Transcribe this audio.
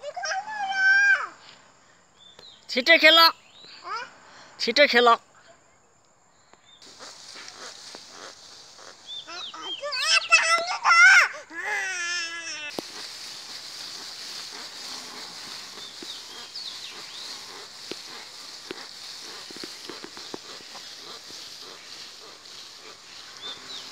快乐呀！骑这去了。啊？骑这去了。